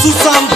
Susan